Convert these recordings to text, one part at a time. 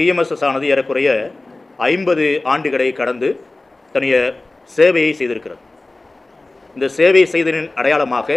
டிஎம்எஸ்எஸ் ஆனது ஏறக்குறைய ஐம்பது ஆண்டுகளை கடந்து தன்னுடைய சேவையை செய்திருக்கிறது. இந்த சேவை செய்ததின் அடையாளமாக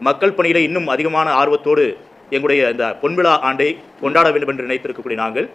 மக்கள் பணியில் இன்னும் அதிகமான ஆர்வத்தோடு எங்களுடைய இந்த பொன்விழா ஆண்டை கொண்டாட வேண்டும் என்று நினைத்திருக்கக்கூடிய நாங்கள்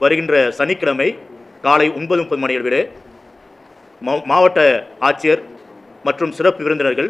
வருகின்ற சனிக்கிழமை காலை ஒன்பது முப்பது மணி அளவிலே மா- மாவட்ட ஆட்சியர் மற்றும் சிறப்பு விருந்தினர்கள்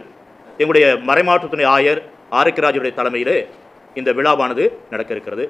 எங்களுடைய மறைமாவட்டத்துறை ஆயர் ஆரோக்கியராஜுடைய தலைமையிலே இந்த விழாவானது நடக்க இருக்கிறது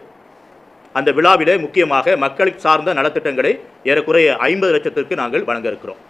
அந்த விழாவிலே முக்கியமாக மக்களுக்கு சார்ந்த நலத்திட்டங்களை ஏறக்குறைய ஐம்பது லட்சத்திற்கு நாங்கள் வழங்க இருக்கிறோம்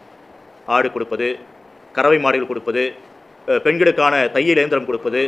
ஆடு கொடுப்பது கறவை மாடுகள் கொடுப்பது பெண்களுக்கான தையல் இயந்திரம் கொடுப்பது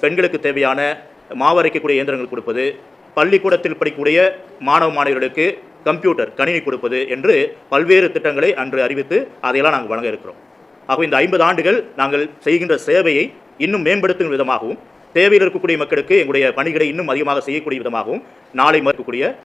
பெண்களுக்கு தேவையான மாவரைக்கக்கூடிய இயந்திரங்கள் கொடுப்பது பள்ளிக்கூடத்தில் படிக்கக்கூடிய மாணவ மாணவர்களுக்கு கம்ப்யூட்டர் கணினி கொடுப்பது என்று பல்வேறு திட்டங்களை அன்று அறிவித்து அதையெல்லாம் நாங்கள் வழங்க இருக்கிறோம். ஆக இந்த ஐம்பது ஆண்டுகள் நாங்கள் செய்கின்ற சேவையை இன்னும் மேம்படுத்தும் விதமாகவும் தேவையில் இருக்கக்கூடிய மக்களுக்கு எங்களுடைய பணிகளை இன்னும் அதிகமாக செய்யக்கூடிய விதமாகவும் நாளை மறுக்கக்கூடிய